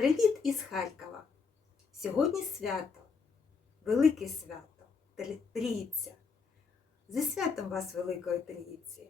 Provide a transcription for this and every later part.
Привіт із Харкова! Сьогодні свято, велике свято, Трійця. Зі святом вас Великої Трійці.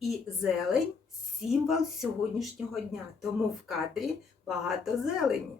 І зелень символ сьогоднішнього дня, тому в кадрі багато зелені.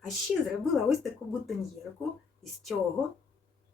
А ще зробила ось таку бутоньєрку. Із чого?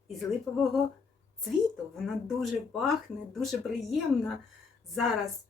Із липового цвіту. Вона дуже пахне, дуже приємна. Зараз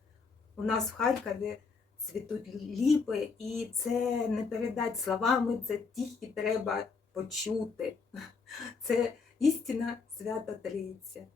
у нас в Харкові цвітуть ліпи, і це не передать словами, це тільки треба почути. Це істина свята Трійця.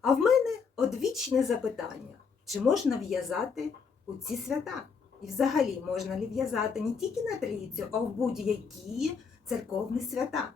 А в мене одвічне запитання: чи можна в'язати у ці свята? І взагалі можна ли в'язати не тільки на трійцю, а в будь-які церковні свята?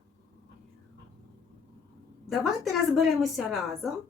Давайте розберемося разом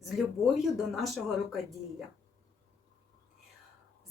з любов'ю до нашого рукоділля.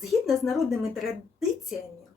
Згідно з народними традиціями,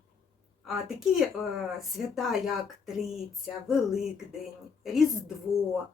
такі е, свята, як Трійця, Великдень, Різдво,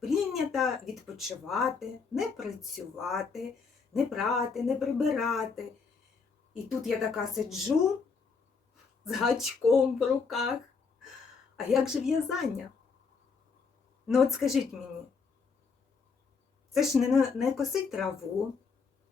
прийнято відпочивати, не працювати, не прати, не прибирати. І тут я така сиджу з гачком в руках. А як же в'язання? Ну от скажіть мені, це ж не, не косить траву,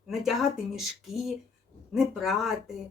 не тягати мішки, не прати,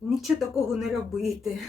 нічого такого не робити.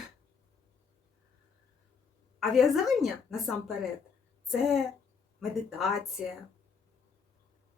А в'язання насамперед це медитація,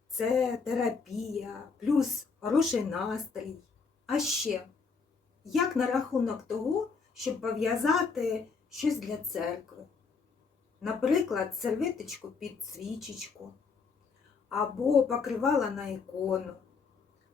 це терапія, плюс хороший настрій. А ще, як на рахунок того, щоб пов'язати щось для церкви. Наприклад, серветочку під свічечку, або покривала на ікону,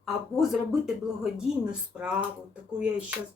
або зробити благодійну справу, таку я ще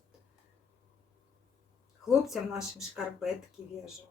хлопцям нашим шкарпетки в'яжу.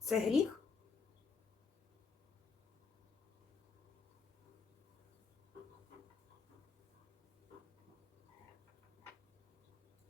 Це гріх?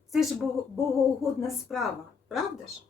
Це ж богоугодна справа, правда ж?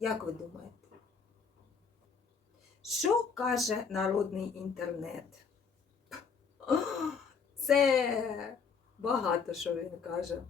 Як ви думаєте? Що каже народний інтернет? Це багато що він каже.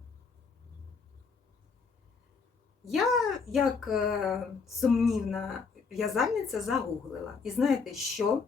Я, як е, сумнівна в'язальниця, загуглила. І знаєте що?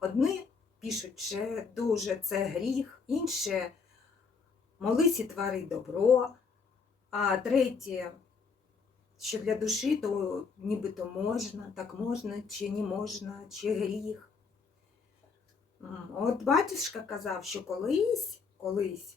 Одні пишуть, що дуже це гріх, інші молись і твори добро, а треті, що для душі то нібито можна, так можна, чи не можна, чи гріх. От батюшка казав, що колись, колись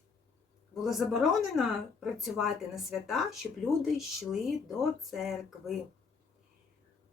було заборонено працювати на свята, щоб люди йшли до церкви.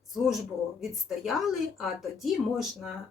Службу відстояли, а тоді можна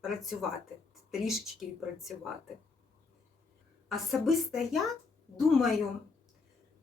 працювати, трішечки працювати. Особисто я думаю,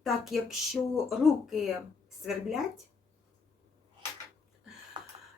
так якщо руки сверблять,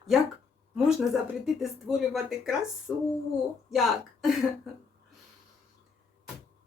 як можна запретити створювати красу? Як?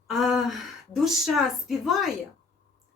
А душа співає,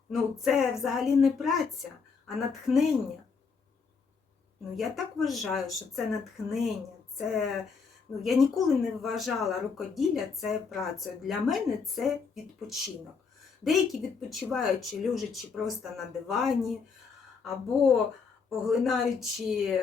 ну це взагалі не праця, а натхнення. Ну, я так вважаю, що це натхнення, це. Ну, я ніколи не вважала рукоділля це працею. Для мене це відпочинок. Деякі відпочиваючи, лежачи просто на дивані, або поглинаючи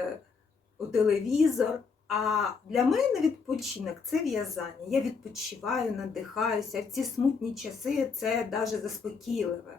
у телевізор. А для мене відпочинок це в'язання. Я відпочиваю, надихаюся. В ці смутні часи це навіть заспокійливе.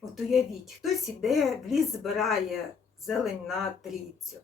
От уявіть, хтось іде, в ліс збирає зелень на трійцю.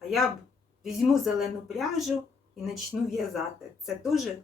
А я візьму зелену пряжу і почну в'язати. Це теж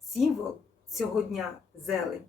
символ цього дня зелень.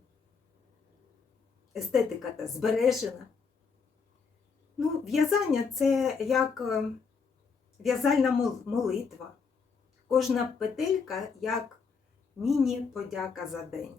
Естетика та збережена. Ну, в'язання це як е, в'язальна молитва. Кожна петелька як міні-подяка за день.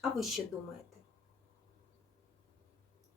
А ви що думаєте?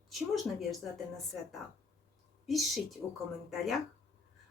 Чи можна в'язати на свята? Пишіть у коментарях,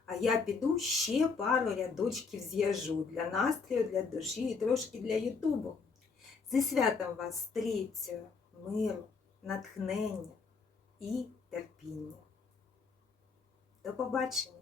а я піду ще пару рядочків з'яжу для настрою, для душі і трошки для Ютубу. Зі святом вас, стрійцею, миру, натхнення і терпіння. До побачення.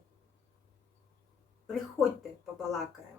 Приходьте, побалакаємо.